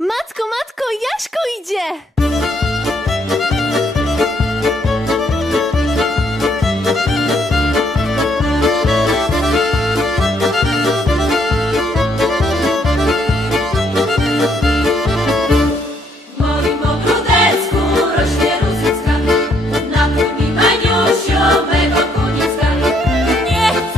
Matko, matko, Jaśko idzie!